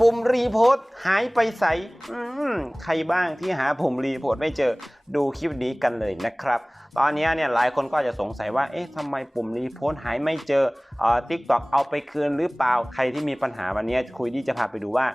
ปุ่มรีโพสต์หายไปใสใครบ้างที่หาปุ่มรีโพสต์ไม่เจอดูคลิปนี้กันเลยนะครับ ตอนนี้เนี่ยหลายคนก็จะสงสัยว่า เอ๊ะทำไมปุ่มรีโพสต์หายไม่เจอเอ่อทิกตอกเอาไปคืนหรือเปล่า ใครที่มีปัญหาวันนี้คุยดีจะพาไปดูว่า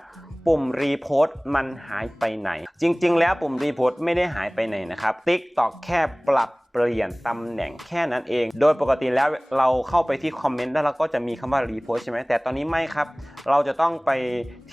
ปุ่มรีโพสต์มันหายไปไหน จริง ๆ แล้วปุ่มรีโพสต์ไม่ได้หายไปไหนนะครับ TikTok แค่ปรับ เปลี่ยนตำแหน่งแค่นั้นเอง โดยปกติแล้วเราเข้าไปที่คอมเมนต์แล้วเราก็จะมีคำว่ารีโพสใช่ไหมแต่ตอนนี้ไม่ครับ เราจะต้องไป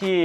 ที่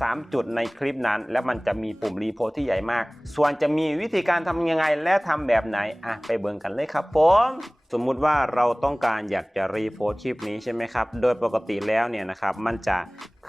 สามจุดในคลิปนั้น แล้วมันจะมีปุ่มรีโพสที่ใหญ่มาก ส่วนจะมีวิธีการทำยังไงและทำแบบไหนอะไปเบิ่งกันเลยครับผมสมมุติว่าเราต้องการอยากจะรีโพสคลิปนี้ใช่ไหมครับ โดยปกติแล้วเนี่ยนะครับมันจะ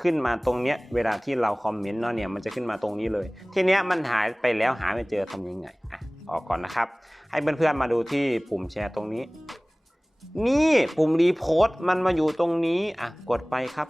ขึ้นมาตรงเนี้ยเวลาที่เราคอมเมนต์เนาะเนี่ยมันจะขึ้นมาตรงนี้เลย ทีเนี้ยมันหายไปแล้วหาไม่เจอทำยังไงอะ ออกก่อนนะครับ ให้เพื่อนๆมาดูที่ปุ่มแชร์ตรงนี้ นี่ปุ่มรีโพสต์มันมาอยู่ตรงนี้อะกดไปครับ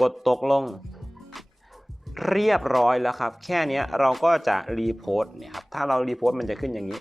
กดตกลง เรียบร้อยแล้วครับ แค่นี้เราก็จะรีโพสต์เนี่ยครับถ้าเรารีโพสต์มันจะขึ้นอย่างนี้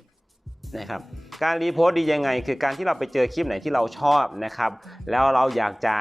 นะครับการรีโพสต์ดียังไง คือการที่เราไปเจอคลิปไหนที่เราชอบนะครับแล้วเราอยากจะ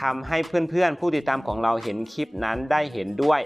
ทำให้เพื่อนๆ ผู้ติดตามของเราเห็นคลิปนั้นได้เห็นด้วย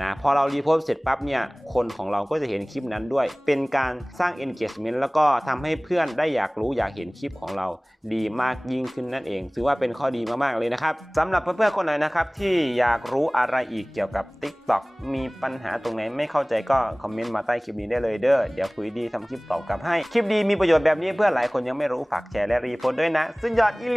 นะพอเรารีโพสเสร็จปั๊บเนี่ยคนของเราก็จะเห็นคลิปนั้นด้วย เป็นการสร้าง engagement แล้วก็ทำให้เพื่อนได้อยากรู้อยากเห็นคลิปของเราดีมากยิ่งขึ้นนั่นเอง ถือว่าเป็นข้อดีมากๆเลยนะครับสำหรับเพื่อนๆคนไหนนะครับที่อยากรู้อะไรอีกเกี่ยวกับ TikTok มีปัญหาตรงไหนไม่เข้าใจก็คอมเมนต์มาใต้คลิปนี้ได้เลยเด้อเดี๋ยวคุยดีทำคลิปตอบกลับให้คลิปดีมีประโยชน์แบบนี้เพื่อนหลายคนยังไม่รู้ฝากแชร์และรีโพสด้วยนะสุดยอดอี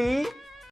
ลี